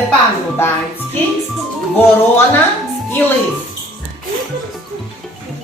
Степан Руданський, Ворона і Лис.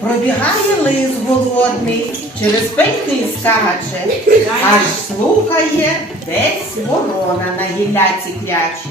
Пробігає лис голодний, через пеньки скаче, аж слухає десь ворона на гілляці кляче.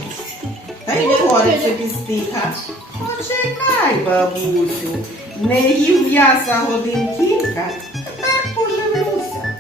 Та й говорить собі стиха. Почекай, бабусю, не їв м'яса годин кілька, тепер поживлюся.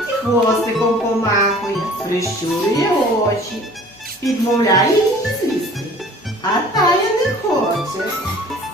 І хвостиком помахує, прищурює очі, підмовляє її злізти. А тая не хоче.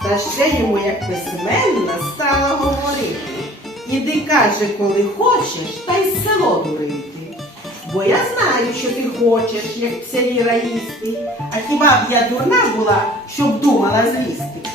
Та ще йому, як письменна, стала говорити. Іди, каже, коли хочеш, та й село дурити. Бо я знаю, що ти хочеш, як в селі раїсти, а хіба б я дурна була, щоб думала злізти?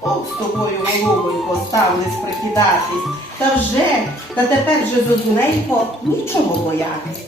Ох, з тобою головою ставились прикидатись, та вже, та тепер же зозуленько нічого боятись.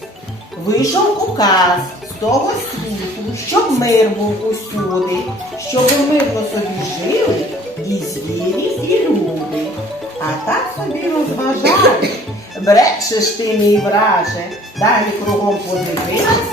Вийшов указ того світу, щоб мир був усюди, щоб мирно собі жили і звірі, і люди. А так собі розважаєш, брешеш ти, мій враже, далі кругом подивилась,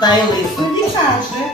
та й лисові каже.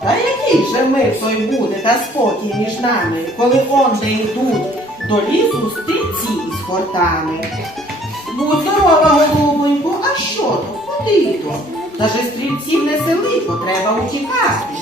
Та який же мир той буде та спокій між нами, коли онде йдуть до лісу стрільці із хортами. То? Та же стрільців не селито, треба утікати.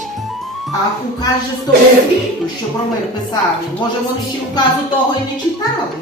А указ же з того світу, що про мир писали, може вони ще указу того й не читали?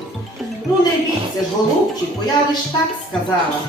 Ну не бійся ж, голубчику, я лиш так сказала,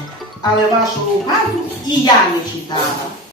але вашого указу і я не читала.